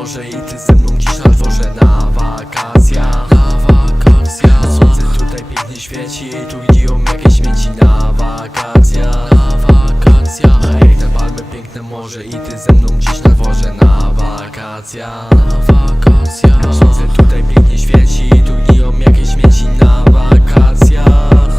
morze i ty ze mną dziś na dworze. Na wakacjach. Na wakacjach. Słońce tutaj pięknie świeci tu gniją jakieś śmieci. Na wakacjach. Na wakacjach. Hej, te palmy, piękne morze i ty ze mną dziś na dworze. Na wakacjach. Na wakacjach. Słońce tutaj pięknie świeci tu gniją jakieś śmieci. Na wakacjach.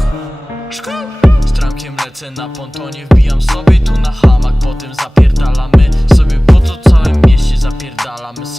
Z tramkiem lecę na pontonie, wbijam sobie tu na hamak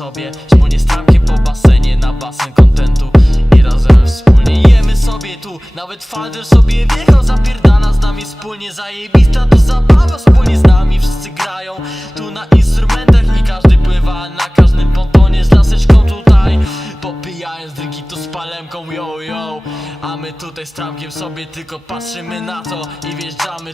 sobie. Wspólnie z tramkiem po basenie Na basen kontentu. I razem wspólnie jemy sobie tu. Nawet Falder sobie wjechał, zapierdala z nami wspólnie. Zajebista to zabawa, wspólnie z nami wszyscy grają. Tu na instrumentach i każdy pływa na każdym pontonie Z laseczką tutaj Popijając drinki tu z palemką, yo yo. A my tutaj z tramkiem sobie tylko patrzymy na to. I wjeżdżamy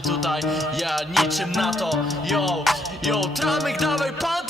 tutaj, ja niczym na to. Yo, yo, tramek dawaj panto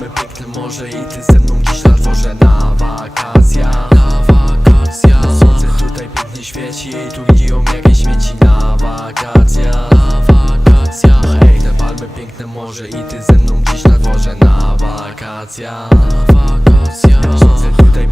Palmy, piękne morze i ty ze mną dziś na dworze. Na wakacjach. Na wakacjach. Słońce tutaj pięknie świeci tu gniją jakieś śmieci. Na wakacjach. Na wakacjach. Hej, te palmy, piękne morze i ty ze mną dziś na dworze. Na wakacjach. Na wakacjach. Słońce tutaj